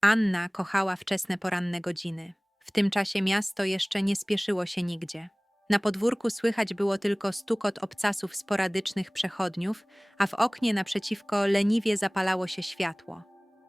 Anna kochała wczesne poranne godziny. W tym czasie miasto jeszcze nie spieszyło się nigdzie. Na podwórku słychać było tylko stukot obcasów sporadycznych przechodniów, a w oknie naprzeciwko leniwie zapalało się światło.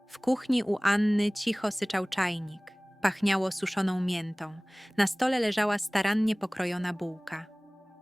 W kuchni u Anny cicho syczał czajnik. Pachniało suszoną miętą. Na stole leżała starannie pokrojona bułka.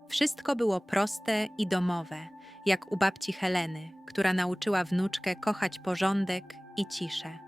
Wszystko było proste i domowe, jak u babci Heleny, która nauczyła wnuczkę kochać porządek i ciszę.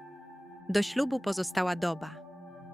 Do ślubu pozostała doba.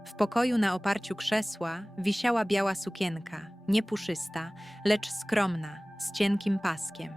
W pokoju na oparciu krzesła wisiała biała sukienka, nie puszysta, lecz skromna, z cienkim paskiem.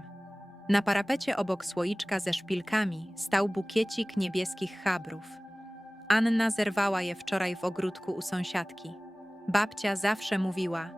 Na parapecie obok słoiczka ze szpilkami stał bukiecik niebieskich chabrów. Anna zerwała je wczoraj w ogródku u sąsiadki. Babcia zawsze mówiła: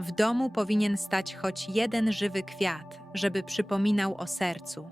W domu powinien stać choć jeden żywy kwiat, żeby przypominał o sercu.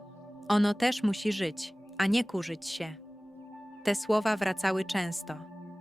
Ono też musi żyć, a nie kurzyć się. Te słowa wracały często,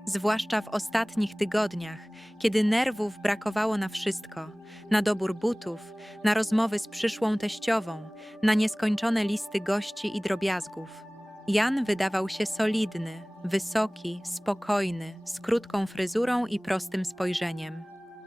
zwłaszcza w ostatnich tygodniach, kiedy nerwów brakowało na wszystko: na dobór butów, na rozmowy z przyszłą teściową, na nieskończone listy gości i drobiazgów. Jan wydawał się solidny, wysoki, spokojny, z krótką fryzurą i prostym spojrzeniem.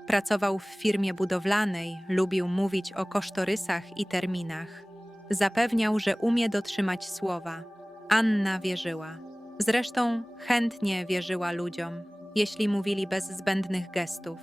Pracował w firmie budowlanej, lubił mówić o kosztorysach i terminach. Zapewniał, że umie dotrzymać słowa. Anna wierzyła. Zresztą chętnie wierzyła ludziom, jeśli mówili bez zbędnych gestów.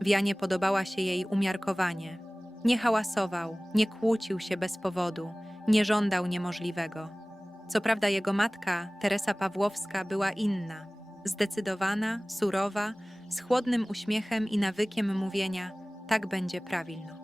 W Janie podobała się jej umiarkowanie. Nie hałasował, nie kłócił się bez powodu, nie żądał niemożliwego. Co prawda jego matka, Teresa Pawłowska, była inna. Zdecydowana, surowa, z chłodnym uśmiechem i nawykiem mówienia tak będzie prawilno.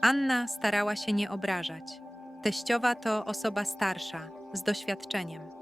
Anna starała się nie obrażać. Teściowa to osoba starsza, z doświadczeniem.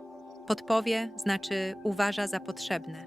Podpowie znaczy uważa za potrzebne.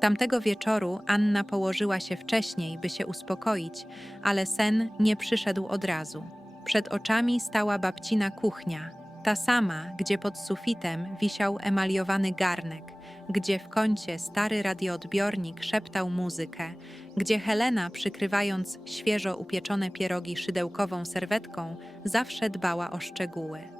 Tamtego wieczoru Anna położyła się wcześniej, by się uspokoić, ale sen nie przyszedł od razu. Przed oczami stała babcina kuchnia, ta sama, gdzie pod sufitem wisiał emaliowany garnek, gdzie w kącie stary radioodbiornik szeptał muzykę, gdzie Helena, przykrywając świeżo upieczone pierogi szydełkową serwetką, zawsze dbała o szczegóły.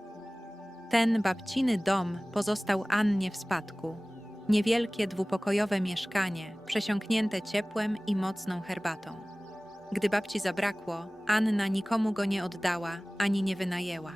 Ten babciny dom pozostał Annie w spadku. Niewielkie dwupokojowe mieszkanie, przesiąknięte ciepłem i mocną herbatą. Gdy babci zabrakło, Anna nikomu go nie oddała ani nie wynajęła.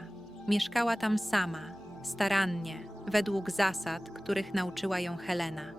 Mieszkała tam sama, starannie, według zasad, których nauczyła ją Helena.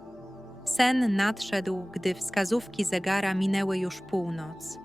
Sen nadszedł, gdy wskazówki zegara minęły już północ.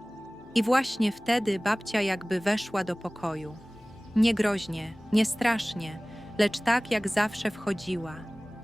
I właśnie wtedy babcia jakby weszła do pokoju. Nie groźnie, nie strasznie, lecz tak jak zawsze wchodziła,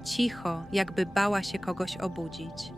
cicho, jakby bała się kogoś obudzić.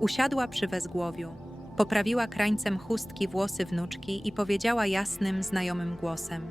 Usiadła przy wezgłowiu, poprawiła krańcem chustki włosy wnuczki i powiedziała jasnym, znajomym głosem: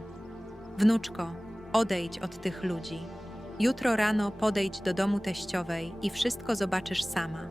Wnuczko, odejdź od tych ludzi. Jutro rano podejdź do domu teściowej i wszystko zobaczysz sama.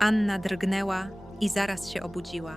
Anna drgnęła i zaraz się obudziła.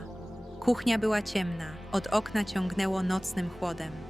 Kuchnia była ciemna, od okna ciągnęło nocnym chłodem.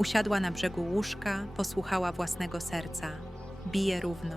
Usiadła na brzegu łóżka, posłuchała własnego serca. Bije równo.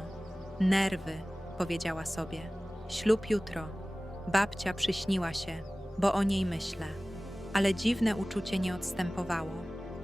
Nerwy, powiedziała sobie. Ślub jutro. Babcia przyśniła się, bo o niej myślę. Ale dziwne uczucie nie odstępowało.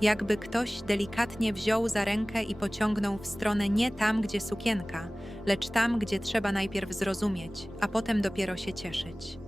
Jakby ktoś delikatnie wziął za rękę i pociągnął w stronę nie tam, gdzie sukienka, lecz tam, gdzie trzeba najpierw zrozumieć, a potem dopiero się cieszyć.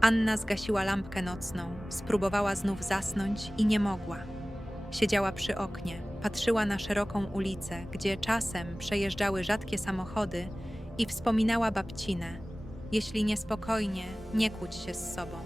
Anna zgasiła lampkę nocną, spróbowała znów zasnąć i nie mogła. Siedziała przy oknie, patrzyła na szeroką ulicę, gdzie czasem przejeżdżały rzadkie samochody i wspominała babcinę. Jeśli niespokojnie, nie kłóć się z sobą.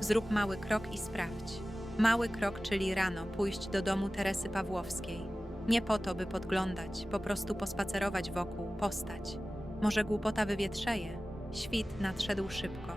Zrób mały krok i sprawdź. Mały krok, czyli rano pójść do domu Teresy Pawłowskiej. Nie po to, by podglądać, po prostu pospacerować wokół, postać. Może głupota wywietrzeje. Świt nadszedł szybko.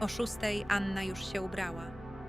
O szóstej Anna już się ubrała.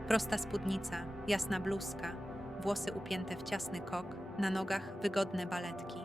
Prosta spódnica, jasna bluzka, włosy upięte w ciasny kok, na nogach wygodne baletki.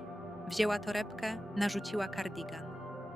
Wzięła torebkę, narzuciła kardigan.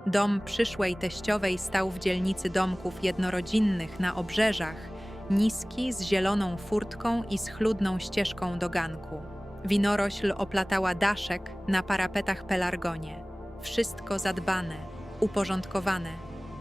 Dom przyszłej teściowej stał w dzielnicy domków jednorodzinnych na obrzeżach, niski z zieloną furtką i schludną ścieżką do ganku. Winorośl oplatała daszek na parapetach pelargonie. Wszystko zadbane, uporządkowane.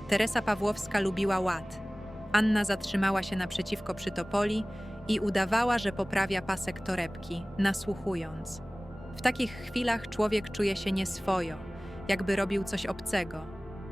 Teresa Pawłowska lubiła ład. Anna zatrzymała się naprzeciwko przytopoli i udawała, że poprawia pasek torebki, nasłuchując. W takich chwilach człowiek czuje się nieswojo, jakby robił coś obcego.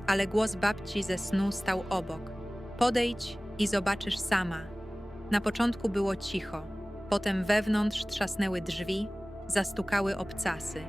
ale głos babci ze snu stał obok. Podejdź i zobaczysz sama. Na początku było cicho, potem wewnątrz trzasnęły drzwi, zastukały obcasy.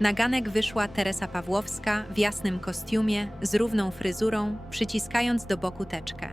Na ganek wyszła Teresa Pawłowska w jasnym kostiumie, z równą fryzurą, przyciskając do boku teczkę.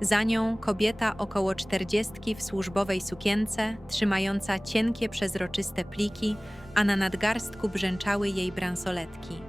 Za nią kobieta około czterdziestki w służbowej sukience, trzymająca cienkie, przezroczyste pliki, a na nadgarstku brzęczały jej bransoletki.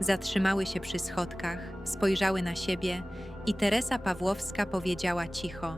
Zatrzymały się przy schodkach, spojrzały na siebie i Teresa Pawłowska powiedziała cicho: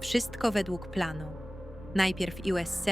Wszystko według planu. Najpierw USC,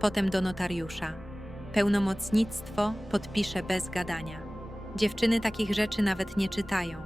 potem do notariusza. Pełnomocnictwo podpiszę bez gadania. Dziewczyny takich rzeczy nawet nie czytają.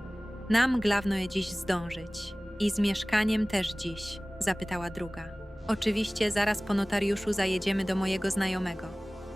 Nam glawno je dziś zdążyć. I z mieszkaniem też dziś, zapytała druga. Oczywiście zaraz po notariuszu zajedziemy do mojego znajomego.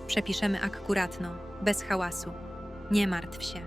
Przepiszemy akkuratno, bez hałasu. Nie martw się.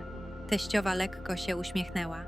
Teściowa lekko się uśmiechnęła.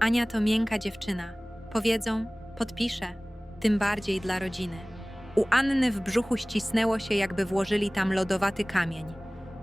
Ania to miękka dziewczyna. Powiedzą, podpisze. Tym bardziej dla rodziny. U Anny w brzuchu ścisnęło się, jakby włożyli tam lodowaty kamień.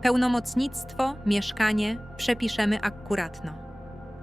Pełnomocnictwo, mieszkanie, przepiszemy akkuratno.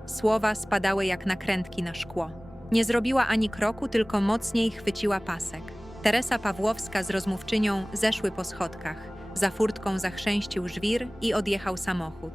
Słowa spadały jak nakrętki na szkło. Nie zrobiła ani kroku, tylko mocniej chwyciła pasek. Teresa Pawłowska z rozmówczynią zeszły po schodkach. Za furtką zachrzęścił żwir i odjechał samochód.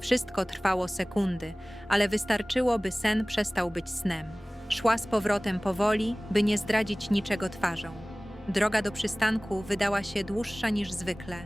Wszystko trwało sekundy, ale wystarczyło, by sen przestał być snem. Szła z powrotem powoli, by nie zdradzić niczego twarzą. Droga do przystanku wydała się dłuższa niż zwykle.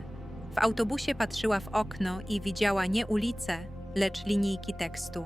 W autobusie patrzyła w okno i widziała nie ulicę, lecz linijki tekstu.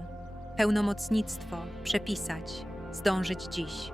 Pełnomocnictwo, przepisać, zdążyć dziś.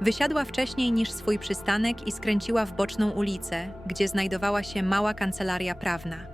Wysiadła wcześniej niż swój przystanek i skręciła w boczną ulicę, gdzie znajdowała się mała kancelaria prawna.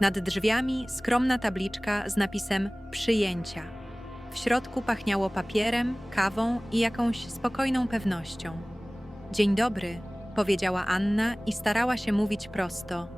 Nad drzwiami skromna tabliczka z napisem Przyjęcia. W środku pachniało papierem, kawą i jakąś spokojną pewnością. Dzień dobry, powiedziała Anna i starała się mówić prosto.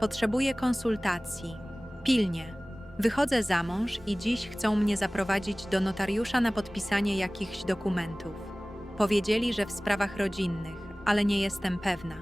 Potrzebuję konsultacji. Pilnie. Wychodzę za mąż i dziś chcą mnie zaprowadzić do notariusza na podpisanie jakichś dokumentów. Powiedzieli, że w sprawach rodzinnych, ale nie jestem pewna.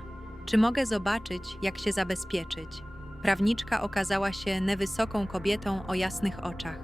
Czy mogę zobaczyć, jak się zabezpieczyć? Prawniczka okazała się newysoką kobietą o jasnych oczach.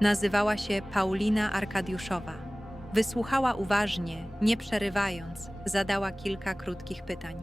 Nazywała się Paulina Arkadiuszowa. Wysłuchała uważnie, nie przerywając, zadała kilka krótkich pytań.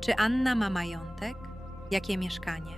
Czy Anna ma majątek? Jakie mieszkanie?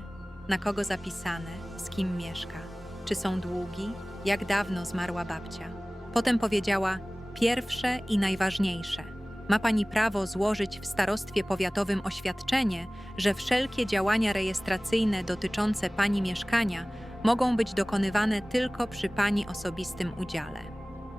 Na kogo zapisane? Z kim mieszka? Czy są długi? Jak dawno zmarła babcia? Potem powiedziała: Pierwsze i najważniejsze. Ma pani prawo złożyć w starostwie powiatowym oświadczenie, że wszelkie działania rejestracyjne dotyczące pani mieszkania mogą być dokonywane tylko przy pani osobistym udziale.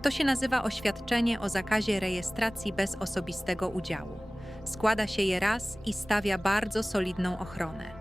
To się nazywa oświadczenie o zakazie rejestracji bez osobistego udziału. Składa się je raz i stawia bardzo solidną ochronę.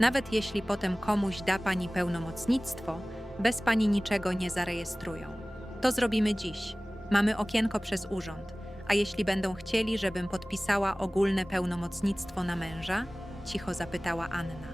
Nawet jeśli potem komuś da pani pełnomocnictwo, bez pani niczego nie zarejestrują. To zrobimy dziś. Mamy okienko przez urząd. A jeśli będą chcieli, żebym podpisała ogólne pełnomocnictwo na męża? Cicho zapytała Anna.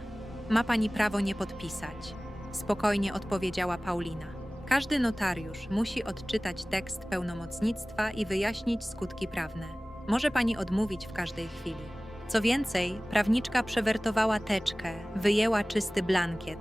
Ma pani prawo nie podpisać. Spokojnie odpowiedziała Paulina. Każdy notariusz musi odczytać tekst pełnomocnictwa i wyjaśnić skutki prawne. Może pani odmówić w każdej chwili. Co więcej, prawniczka przewertowała teczkę, wyjęła czysty blankiet.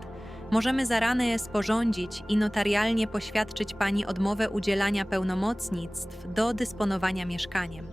Możemy za ranę je sporządzić i notarialnie poświadczyć pani odmowę udzielania pełnomocnictw do dysponowania mieszkaniem.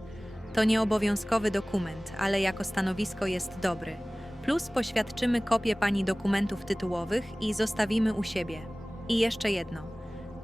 To nieobowiązkowy dokument, ale jako stanowisko jest dobry. Plus poświadczymy kopię pani dokumentów tytułowych i zostawimy u siebie. I jeszcze jedno.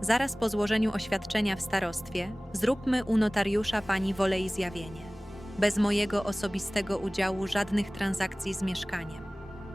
Zaraz po złożeniu oświadczenia w starostwie, zróbmy u notariusza pani wolę i zjawienie. Bez mojego osobistego udziału żadnych transakcji z mieszkaniem.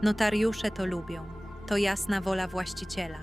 Notariusze to lubią. To jasna wola właściciela.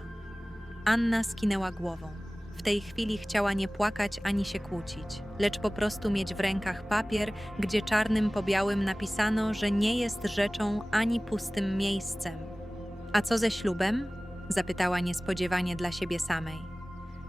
Anna skinęła głową. W tej chwili chciała nie płakać ani się kłócić, lecz po prostu mieć w rękach papier, gdzie czarnym po białym napisano, że nie jest rzeczą ani pustym miejscem. A co ze ślubem? zapytała niespodziewanie dla siebie samej.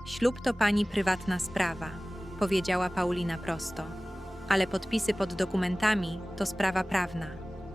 Ślub to pani prywatna sprawa, powiedziała Paulina prosto ale podpisy pod dokumentami to sprawa prawna.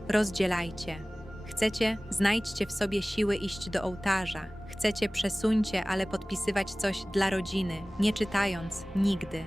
Rozdzielajcie. Chcecie, znajdźcie w sobie siły iść do ołtarza. Chcecie, przesuńcie, ale podpisywać coś dla rodziny, nie czytając nigdy.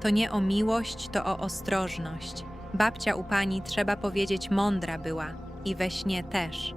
To nie o miłość, to o ostrożność. Babcia u pani, trzeba powiedzieć, mądra była i we śnie też.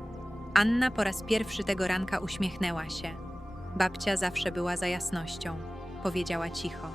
Anna po raz pierwszy tego ranka uśmiechnęła się. Babcia zawsze była za jasnością, powiedziała cicho.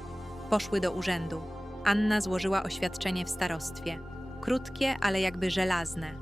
Poszły do urzędu. Anna złożyła oświadczenie w starostwie. Krótkie, ale jakby żelazne.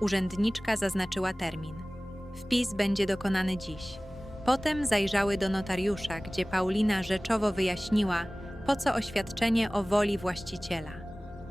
Urzędniczka zaznaczyła termin. Wpis będzie dokonany dziś. Potem zajrzały do notariusza, gdzie Paulina rzeczowo wyjaśniła, po co oświadczenie o woli właściciela.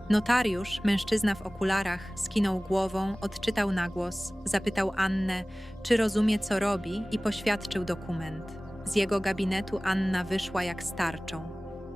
Notariusz, mężczyzna w okularach, skinął głową, odczytał na głos, zapytał Annę, czy rozumie, co robi, i poświadczył dokument. Z jego gabinetu Anna wyszła jak starczą.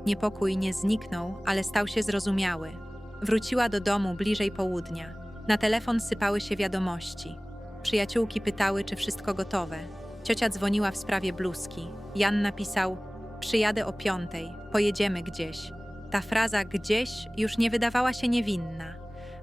Niepokój nie zniknął, ale stał się zrozumiały. Wróciła do domu bliżej południa. Na telefon sypały się wiadomości. Przyjaciółki pytały, czy wszystko gotowe. Ciocia dzwoniła w sprawie bluzki. Jan napisał: Przyjadę o piątej, pojedziemy gdzieś. Ta fraza gdzieś już nie wydawała się niewinna.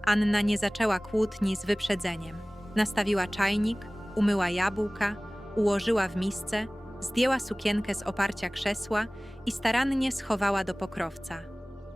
Anna nie zaczęła kłótni z wyprzedzeniem. Nastawiła czajnik, umyła jabłka, ułożyła w misce, zdjęła sukienkę z oparcia krzesła i starannie schowała do pokrowca.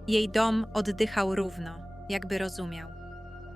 Jej dom oddychał równo, jakby rozumiał.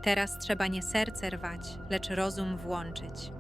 Teraz trzeba nie serce rwać, lecz rozum włączyć.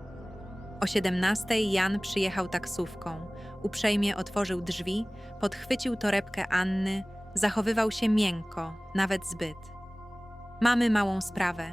O 17 Jan przyjechał taksówką. Uprzejmie otworzył drzwi, podchwycił torebkę Anny, zachowywał się miękko, nawet zbyt. Mamy małą sprawę,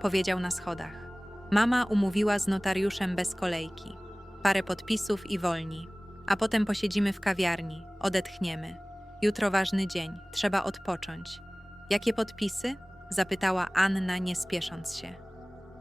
powiedział na schodach. Mama umówiła z notariuszem bez kolejki. Parę podpisów i wolni. A potem posiedzimy w kawiarni, odetchniemy. Jutro ważny dzień, trzeba odpocząć. Jakie podpisy? zapytała Anna, nie spiesząc się.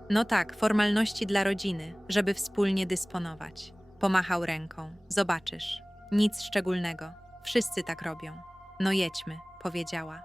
No tak, formalności dla rodziny, żeby wspólnie dysponować. Pomachał ręką. Zobaczysz. Nic szczególnego. Wszyscy tak robią. No jedźmy, powiedziała.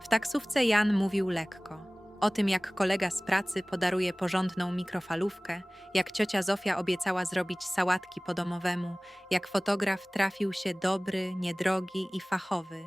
W taksówce Jan mówił lekko. O tym, jak kolega z pracy podaruje porządną mikrofalówkę, jak ciocia Zofia obiecała zrobić sałatki po domowemu, jak fotograf trafił się dobry, niedrogi i fachowy,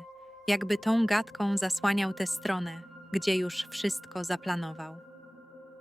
jakby tą gadką zasłaniał tę stronę, gdzie już wszystko zaplanował.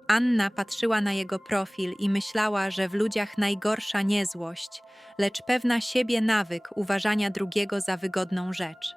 Anna patrzyła na jego profil i myślała, że w ludziach najgorsza nie złość, lecz pewna siebie nawyk uważania drugiego za wygodną rzecz.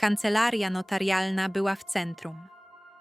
Kancelaria notarialna była w centrum.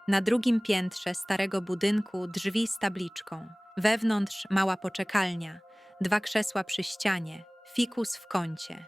Na drugim piętrze starego budynku drzwi z tabliczką, wewnątrz mała poczekalnia, dwa krzesła przy ścianie, fikus w kącie.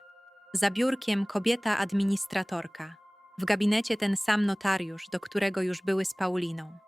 Za biurkiem kobieta administratorka. W gabinecie ten sam notariusz, do którego już były z Pauliną.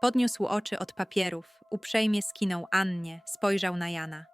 Podniósł oczy od papierów, uprzejmie skinął Annie, spojrzał na Jana.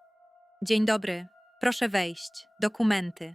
Dzień dobry, proszę wejść, dokumenty.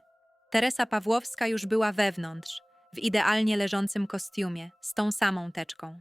Teresa Pawłowska już była wewnątrz, w idealnie leżącym kostiumie, z tą samą teczką.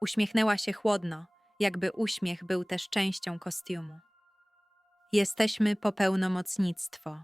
Uśmiechnęła się chłodno, jakby uśmiech był też częścią kostiumu. Jesteśmy po pełnomocnictwo,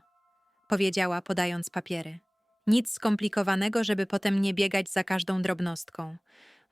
powiedziała, podając papiery. Nic skomplikowanego, żeby potem nie biegać za każdą drobnostką.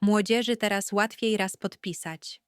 Młodzieży teraz łatwiej raz podpisać.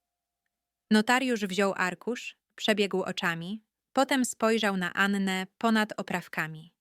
Notariusz wziął arkusz, przebiegł oczami, potem spojrzał na Annę ponad oprawkami.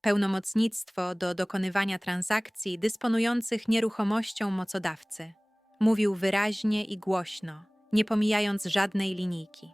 Pełnomocnictwo do dokonywania transakcji dysponujących nieruchomością mocodawcy. Mówił wyraźnie i głośno, nie pomijając żadnej linijki.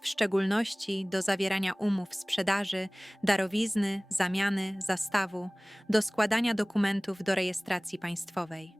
W szczególności do zawierania umów sprzedaży, darowizny, zamiany, zastawu, do składania dokumentów do rejestracji państwowej.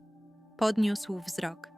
Podniósł wzrok.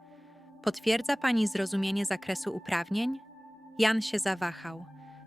Potwierdza pani zrozumienie zakresu uprawnień? Jan się zawahał.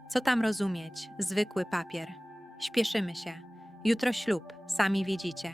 Co tam rozumieć? Zwykły papier. Śpieszymy się. Jutro ślub, sami widzicie.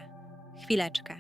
Chwileczkę.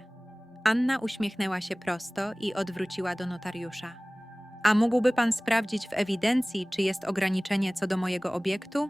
Anna uśmiechnęła się prosto i odwróciła do notariusza. A mógłby pan sprawdzić w ewidencji, czy jest ograniczenie co do mojego obiektu?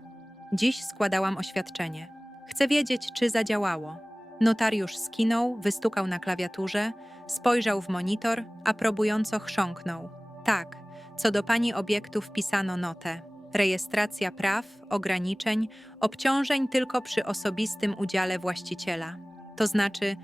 Dziś składałam oświadczenie. Chcę wiedzieć, czy zadziałało. Notariusz skinął, wystukał na klawiaturze, spojrzał w monitor, aprobująco chrząknął. Tak, co do pani obiektu wpisano notę. Rejestracja praw, ograniczeń, obciążeń tylko przy osobistym udziale właściciela. To znaczy,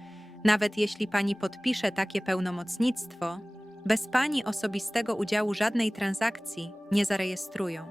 nawet jeśli pani podpisze takie pełnomocnictwo, bez pani osobistego udziału żadnej transakcji nie zarejestrują.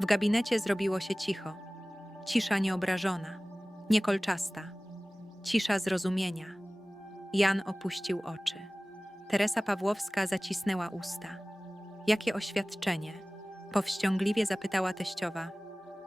W gabinecie zrobiło się cicho. Cisza nieobrażona, niekolczasta. Cisza zrozumienia. Jan opuścił oczy. Teresa Pawłowska zacisnęła usta. Jakie oświadczenie? Powściągliwie zapytała teściowa.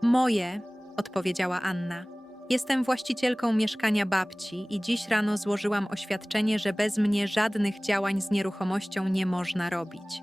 Moje, odpowiedziała Anna. Jestem właścicielką mieszkania babci i dziś rano złożyłam oświadczenie, że bez mnie żadnych działań z nieruchomością nie można robić.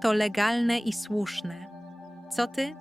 To legalne i słuszne. Co ty?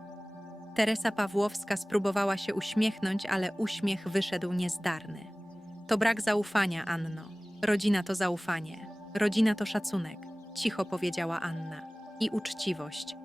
Teresa Pawłowska spróbowała się uśmiechnąć, ale uśmiech wyszedł niezdarny. To brak zaufania, Anno. Rodzina to zaufanie. Rodzina to szacunek, cicho powiedziała Anna. I uczciwość.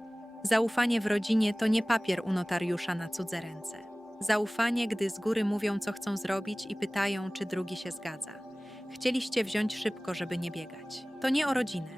Zaufanie w rodzinie to nie papier u notariusza na cudze ręce. Zaufanie, gdy z góry mówią, co chcą zrobić i pytają, czy drugi się zgadza. Chcieliście wziąć szybko, żeby nie biegać. To nie o rodzinę.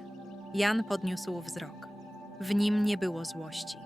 Jan podniósł wzrok. W nim nie było złości.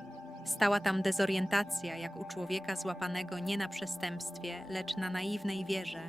Stała tam dezorientacja, jak u człowieka złapanego nie na przestępstwie, lecz na naiwnej wierze.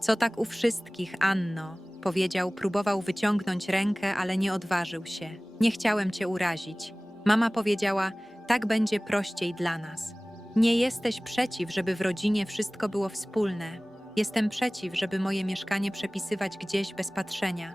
Co tak u wszystkich, Anno? Powiedział, próbował wyciągnąć rękę, ale nie odważył się. Nie chciałem cię urazić. Mama powiedziała, tak będzie prościej dla nas. Nie jesteś przeciw, żeby w rodzinie wszystko było wspólne. Jestem przeciw, żeby moje mieszkanie przepisywać gdzieś bez patrzenia,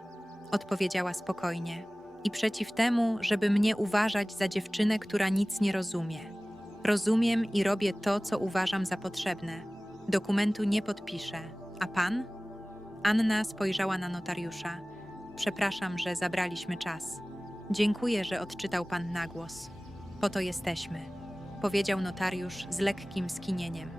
odpowiedziała spokojnie. I przeciw temu, żeby mnie uważać za dziewczynę, która nic nie rozumie. Rozumiem i robię to, co uważam za potrzebne. Dokumentu nie podpiszę. A pan? Anna spojrzała na notariusza. Przepraszam, że zabraliśmy czas. Dziękuję, że odczytał pan na głos. Po to jesteśmy, powiedział notariusz z lekkim skinieniem.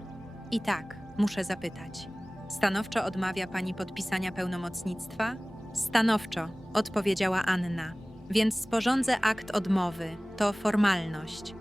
I tak, muszę zapytać. Stanowczo odmawia pani podpisania pełnomocnictwa? Stanowczo, odpowiedziała Anna. Więc sporządzę akt odmowy. To formalność.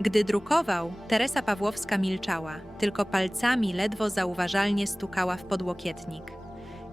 Gdy drukował, Teresa Pawłowska milczała, tylko palcami ledwo zauważalnie stukała w podłokietnik.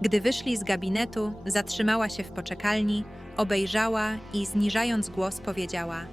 Gdy wyszli z gabinetu, zatrzymała się w poczekalni, obejrzała i zniżając głos powiedziała: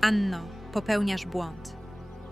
Anno, popełniasz błąd.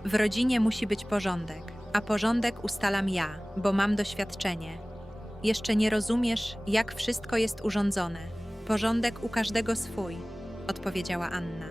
W rodzinie musi być porządek, a porządek ustalam ja, bo mam doświadczenie. Jeszcze nie rozumiesz, jak wszystko jest urządzone. Porządek u każdego swój, odpowiedziała Anna.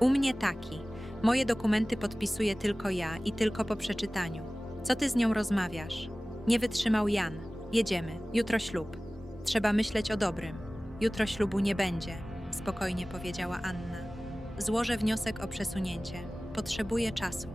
U mnie taki. Moje dokumenty podpisuję tylko ja i tylko po przeczytaniu. Co ty z nią rozmawiasz? Nie wytrzymał Jan. Jedziemy. Jutro ślub. Trzeba myśleć o dobrym. Jutro ślubu nie będzie, spokojnie powiedziała Anna. Złożę wniosek o przesunięcie. Potrzebuję czasu.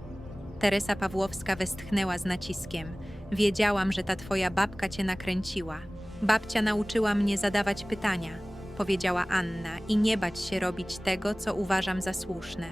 Teresa Pawłowska westchnęła z naciskiem. Wiedziałam, że ta twoja babka cię nakręciła. Babcia nauczyła mnie zadawać pytania, powiedziała Anna, i nie bać się robić tego, co uważam za słuszne.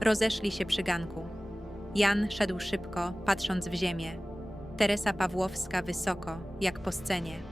Rozeszli się przy ganku. Jan szedł szybko, patrząc w ziemię. Teresa Pawłowska wysoko, jak po scenie.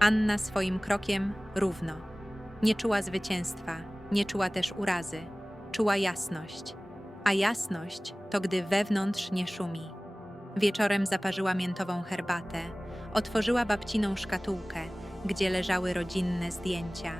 Anna swoim krokiem równo. Nie czuła zwycięstwa, nie czuła też urazy. Czuła jasność. A jasność to gdy wewnątrz nie szumi. Wieczorem zaparzyła miętową herbatę, otworzyła babciną szkatułkę, gdzie leżały rodzinne zdjęcia.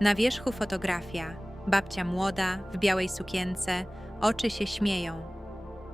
Na wierzchu fotografia, babcia młoda, w białej sukience, oczy się śmieją.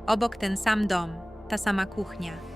Obok ten sam dom, ta sama kuchnia.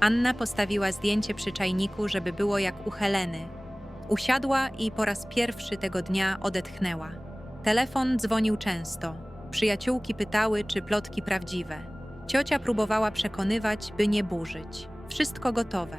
Anna postawiła zdjęcie przy czajniku, żeby było jak u Heleny. Usiadła i po raz pierwszy tego dnia odetchnęła. Telefon dzwonił często. Przyjaciółki pytały, czy plotki prawdziwe. Ciocia próbowała przekonywać, by nie burzyć. Wszystko gotowe.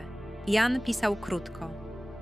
Jan pisał krótko.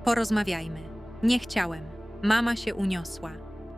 Porozmawiajmy. Nie chciałem. Mama się uniosła.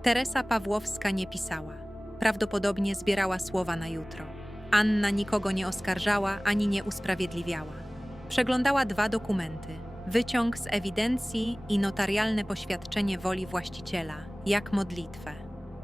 Teresa Pawłowska nie pisała. Prawdopodobnie zbierała słowa na jutro. Anna nikogo nie oskarżała ani nie usprawiedliwiała. Przeglądała dwa dokumenty: wyciąg z ewidencji i notarialne poświadczenie woli właściciela, jak modlitwę.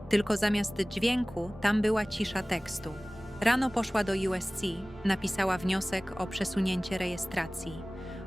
Tylko zamiast dźwięku tam była cisza tekstu. Rano poszła do USC, napisała wniosek o przesunięcie rejestracji.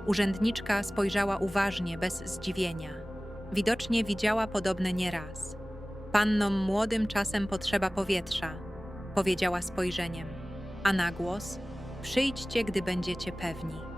Urzędniczka spojrzała uważnie, bez zdziwienia. Widocznie widziała podobne nieraz. Pannom młodym czasem potrzeba powietrza, powiedziała spojrzeniem. A na głos: Przyjdźcie, gdy będziecie pewni.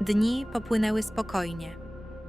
Dni popłynęły spokojnie.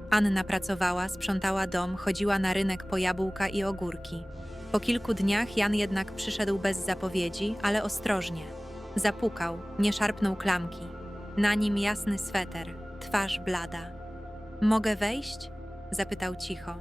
Anna pracowała, sprzątała dom, chodziła na rynek po jabłka i ogórki. Po kilku dniach Jan jednak przyszedł bez zapowiedzi, ale ostrożnie. Zapukał, nie szarpnął klamki. Na nim jasny sweter, twarz blada. Mogę wejść? zapytał cicho.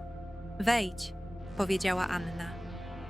Wejdź, powiedziała Anna.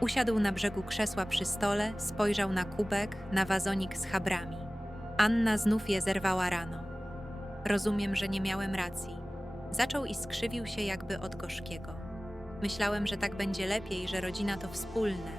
Usiadł na brzegu krzesła przy stole, spojrzał na kubek, na wazonik z chabrami. Anna znów je zerwała rano. Rozumiem, że nie miałem racji. Zaczął i skrzywił się jakby od gorzkiego. Myślałem, że tak będzie lepiej, że rodzina to wspólne.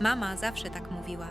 Mama zawsze tak mówiła.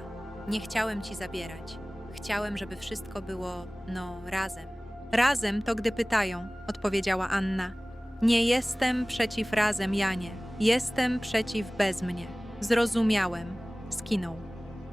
Nie chciałem ci zabierać. Chciałem, żeby wszystko było, no, razem. Razem to gdy pytają, odpowiedziała Anna. Nie jestem przeciw razem, Janie. Jestem przeciw bez mnie. Zrozumiałem. Skinął.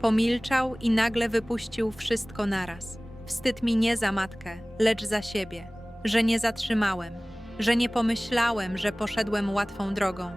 Pomilczał i nagle wypuścił wszystko naraz. Wstyd mi nie za matkę, lecz za siebie, że nie zatrzymałem, że nie pomyślałem, że poszedłem łatwą drogą.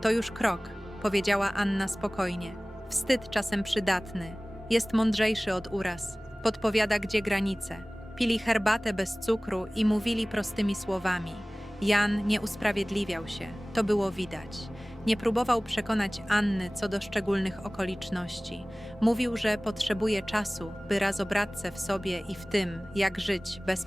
To już krok, powiedziała Anna spokojnie. Wstyd czasem przydatny, jest mądrzejszy od uraz, podpowiada gdzie granice. Pili herbatę bez cukru i mówili prostymi słowami. Jan nie usprawiedliwiał się, to było widać. Nie próbował przekonać Anny co do szczególnych okoliczności. Mówił, że potrzebuje czasu, by razobratce w sobie i w tym, jak żyć bez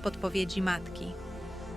podpowiedzi matki.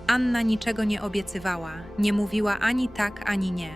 Anna niczego nie obiecywała, nie mówiła ani tak, ani nie.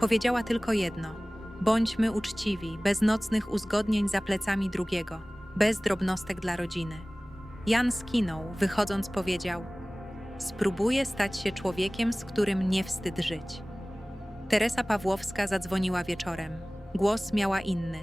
Powiedziała tylko jedno: bądźmy uczciwi, bez nocnych uzgodnień za plecami drugiego, bez drobnostek dla rodziny. Jan skinął, wychodząc powiedział: Spróbuję stać się człowiekiem, z którym nie wstyd żyć. Teresa Pawłowska zadzwoniła wieczorem. Głos miała inny.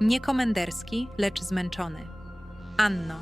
Nie komenderski, lecz zmęczony. Anno,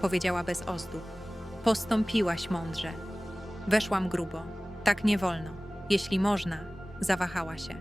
powiedziała bez ozdób, postąpiłaś mądrze. Weszłam grubo. Tak nie wolno. Jeśli można, zawahała się.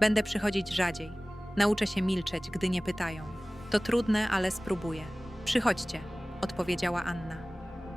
Będę przychodzić rzadziej. Nauczę się milczeć, gdy nie pytają. To trudne, ale spróbuję. Przychodźcie, odpowiedziała Anna.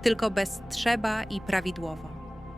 Tylko bez trzeba i prawidłowo.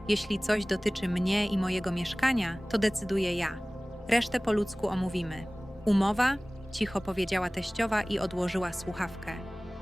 Jeśli coś dotyczy mnie i mojego mieszkania, to decyduję ja. Resztę po ludzku omówimy. Umowa? Cicho powiedziała teściowa i odłożyła słuchawkę.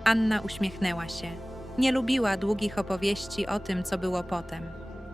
Anna uśmiechnęła się. Nie lubiła długich opowieści o tym, co było potem.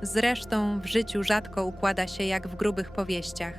Zresztą w życiu rzadko układa się jak w grubych powieściach.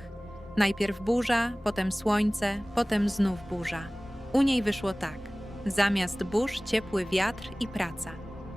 Najpierw burza, potem słońce, potem znów burza. U niej wyszło tak. Zamiast burz ciepły wiatr i praca.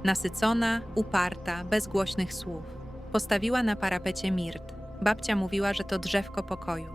Nasycona, uparta, bez głośnych słów. Postawiła na parapecie mirt. Babcia mówiła, że to drzewko pokoju.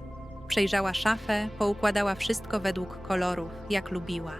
Przejrzała szafę, poukładała wszystko według kolorów, jak lubiła.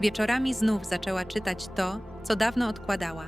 Wieczorami znów zaczęła czytać to, co dawno odkładała,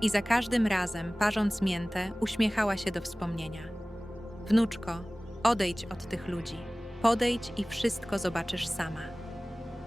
i za każdym razem, parząc miętę, uśmiechała się do wspomnienia. Wnuczko, odejdź od tych ludzi. Podejdź i wszystko zobaczysz sama.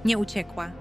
Nie uciekła.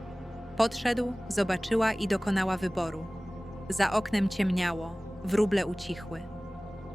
Podszedł, zobaczyła i dokonała wyboru. Za oknem ciemniało, wróble ucichły.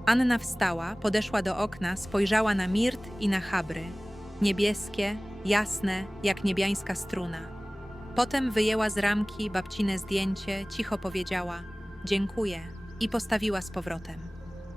Anna wstała, podeszła do okna, spojrzała na mirt i na chabry. Niebieskie, jasne, jak niebiańska struna. Potem wyjęła z ramki babcine zdjęcie, cicho powiedziała: Dziękuję i postawiła z powrotem.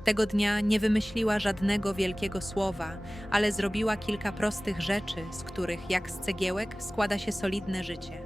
Tego dnia nie wymyśliła żadnego wielkiego słowa, ale zrobiła kilka prostych rzeczy, z których, jak z cegiełek, składa się solidne życie.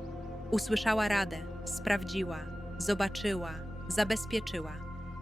Usłyszała radę, sprawdziła, zobaczyła, zabezpieczyła,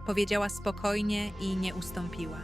powiedziała spokojnie i nie ustąpiła.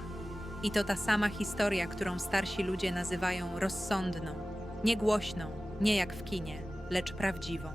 I to ta sama historia, którą starsi ludzie nazywają rozsądną, nie głośną, nie jak w kinie, lecz prawdziwą.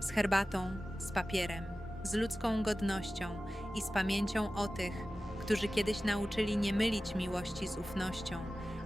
Z herbatą, z papierem, z ludzką godnością i z pamięcią o tych, którzy kiedyś nauczyli nie mylić miłości z ufnością,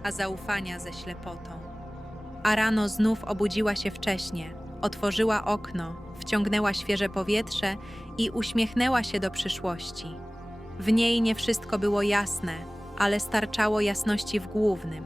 a zaufania ze ślepotą. A rano znów obudziła się wcześnie, otworzyła okno, wciągnęła świeże powietrze i uśmiechnęła się do przyszłości. W niej nie wszystko było jasne, ale starczało jasności w głównym.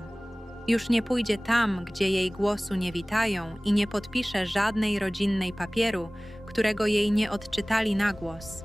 Już nie pójdzie tam, gdzie jej głosu nie witają i nie podpisze żadnej rodzinnej papieru, którego jej nie odczytali na głos.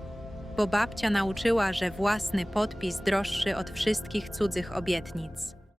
Bo babcia nauczyła, że własny podpis droższy od wszystkich cudzych obietnic.